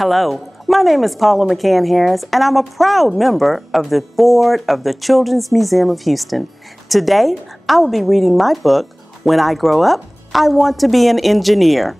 Hello, my name is Paula McCann Harris, and I'm a proud member of the board of the Children's Museum of Houston. Today, I will be reading my book, When I Grow Up, I Want to Be an Engineer.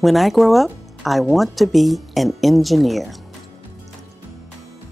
When I grow up, I want to be an engineer.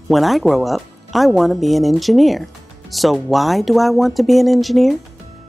When I grow up, I want to be an engineer. So, why do I want to be an engineer?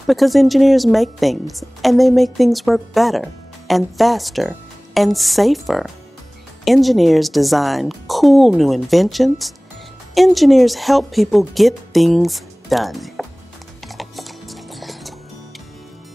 Because engineers make things, and they make things work better, and faster, and safer. Engineers design cool new inventions. Engineers help people get things done.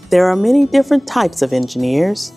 There are many different types of engineers.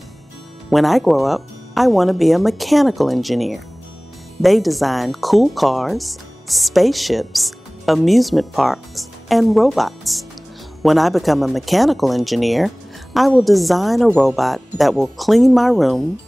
When I grow up, I want to be a mechanical engineer. They design cool cars, spaceships, amusement parks, and robots. When I become a mechanical engineer, I will design a robot that will clean my room,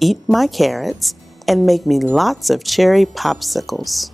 eat my carrots, and make me lots of cherry popsicles.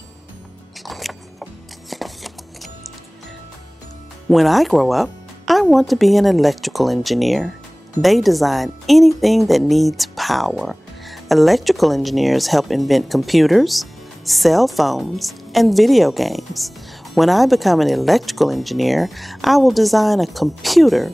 When I grow up, I want to be an electrical engineer. They design anything that needs power. Electrical engineers help invent computers, cell phones, and video games. When I become an electrical engineer, I will design a computer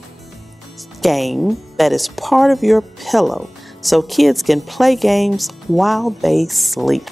game that is part of your pillow so kids can play games while they sleep.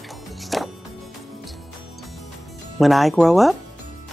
When I grow up,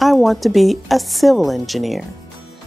I want to be a civil engineer.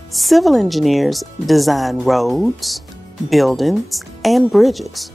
Civil engineers design roads, buildings, and bridges.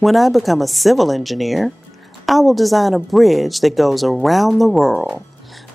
When I become a civil engineer, I will design a bridge that goes around the world.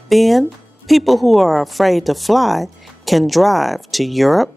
Then, people who are afraid to fly can drive to Europe,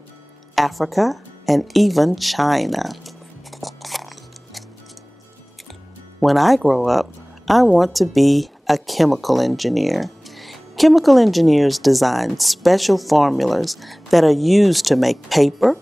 Africa, and even China. When I grow up, I want to be a chemical engineer. Chemical engineers design special formulas that are used to make paper,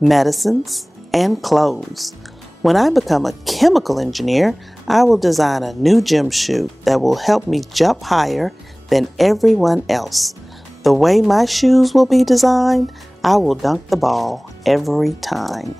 medicines, and clothes. When I become a chemical engineer, I will design a new gym shoe that will help me jump higher than everyone else. The way my shoes will be designed, I will dunk the ball every time.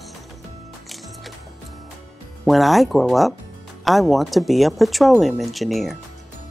When I grow up, I want to be a petroleum engineer.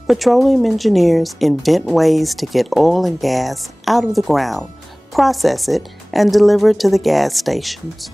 Petroleum engineers invent ways to get oil and gas out of the ground, process it, and deliver it to the gas stations.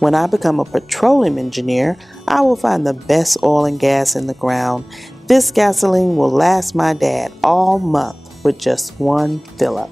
When I become a petroleum engineer, I will find the best oil and gas in the ground. This gasoline will last my dad all month with just one fill up.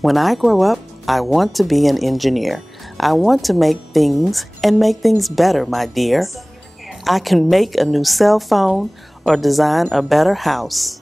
When I grow up, I want to be an engineer. I want to make things and make things better, my dear. I can make a new cell phone or design a better house.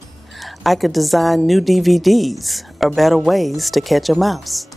I could design new DVDs or better ways to catch a mouse.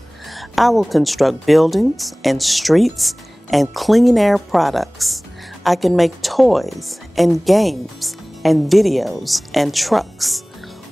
I will construct buildings and streets and clean air products. I can make toys and games and videos and trucks.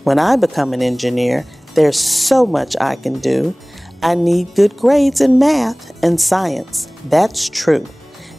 When I become an engineer, there's so much I can do I need good grades in math and science. That's true.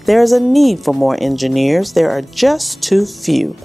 There is a need for more engineers. There are just too few.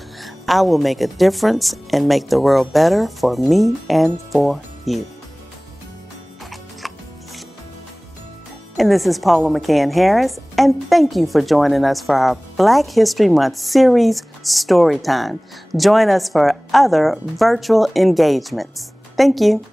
I will make a difference and make the world better for me and for you. And this is Paula McCann Harris, and thank you for joining us for our Black History Month series, Storytime. Join us for other virtual engagements. Thank you.